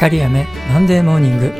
光雨マンデーモーニング。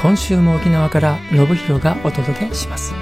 今週も沖縄から信弘がお届けします。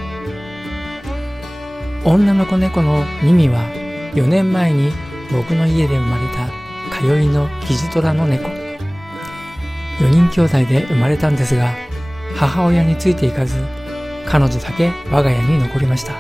女の子猫のミミは4年前に僕の家で生まれた通いのキジトラの猫。4人兄弟で生まれたんですが母親についていかず彼女だけ我が家に残りました。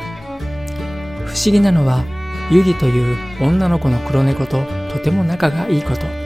不思議なのはユリという女の子の黒猫ととても仲がいいこと。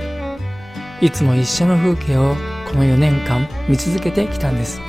いつも一緒の風景をこの4年間見続けてきたんです。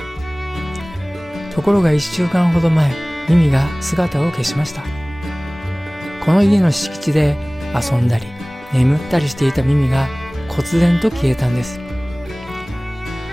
ところが1週間ほど前ミミが姿を消しました。この家の敷地で遊んだり眠ったりしていたミミが忽然と消えたんです。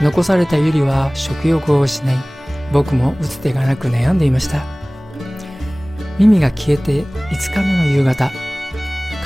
残されたユリは食欲を失い僕も打つ手がなく悩んでいました。ミミが消えて5日目の夕方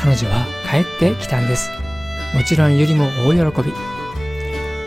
彼女は帰ってきたんです。もちろんユリも大喜び。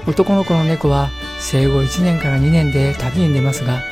男の子の猫は生後1年から2年で旅に出ますが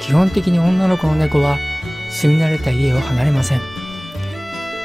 基本的に女の子の猫は住み慣れた家を離れません。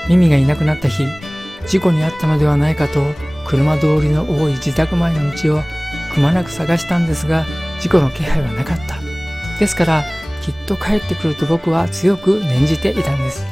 ミミがいなくなった日事故に遭ったのではないかと車通りの多い自宅前の道をくまなく探したんですが事故の気配はなかった。ですからきっと帰ってくると僕は強く念じていたんです。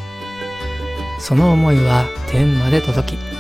その思いは天まで届き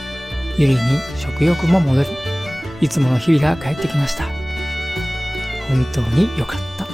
ゆりに食欲も戻りいつもの日々が帰ってきました。本当に良かった。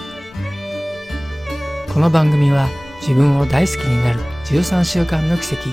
この番組は自分を大好きになる13週間の奇跡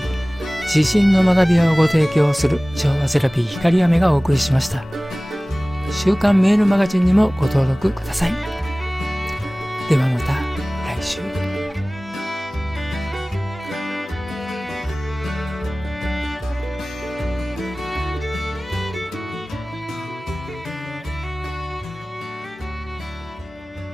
自信の学びをご提供する昭和セラピー光雨がお送りしました。週刊メールマガジンにもご登録ください。ではまた来週。